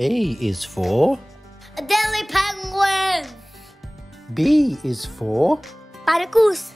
A is for. Adelie Penguin. B is for. Barragoose.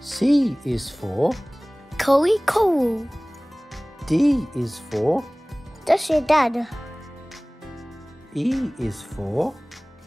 C is for. Coey Cole. D is for. Your dad. E is for.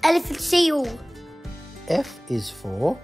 Elephant seal. F is for.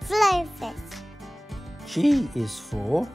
Flying fish. G is for.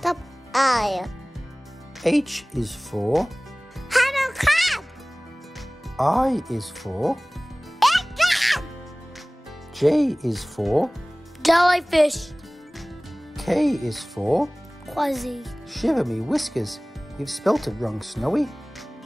Top eye. H is for. I is for. J is for. Jellyfish. K is for. Kwazii. Shiver me whiskers. You've spelt it wrong, Snowy.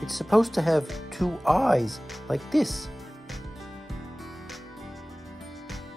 It's supposed to have two eyes, like this.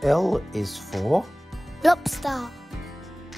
L is for. Lobster.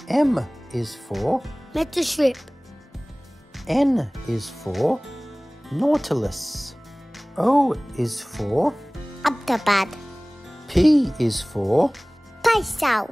M is for. Metal shrimp. N is for. Nautilus. O is for. Octopus. P is for. Peso.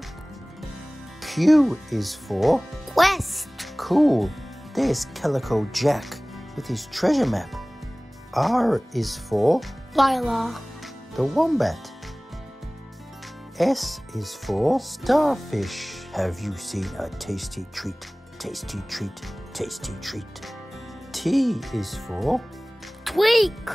Q is for. Quest. Cool. There's Calico Jack with his treasure map. R is for. Lila. the wombat. S is for starfish. Have you seen a tasty treat? Tasty treat, tasty treat. T is for Tweak.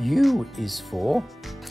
U is for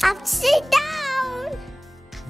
Upside down.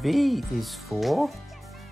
V is for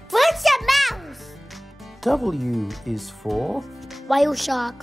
Where's the mouse? W is for Whale shark.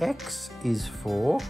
X is for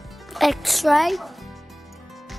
X-ray.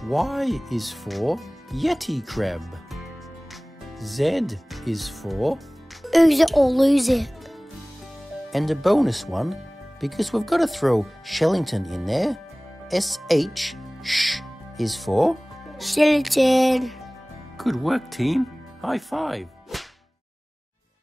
Y is for Yeti crab. Z is for Use it or lose it. and a bonus one because we've got to throw Shellington in there. SH sh is for. Shellington. Good work, team. High five.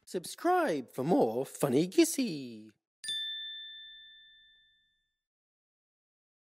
Subscribe for more funny gissy.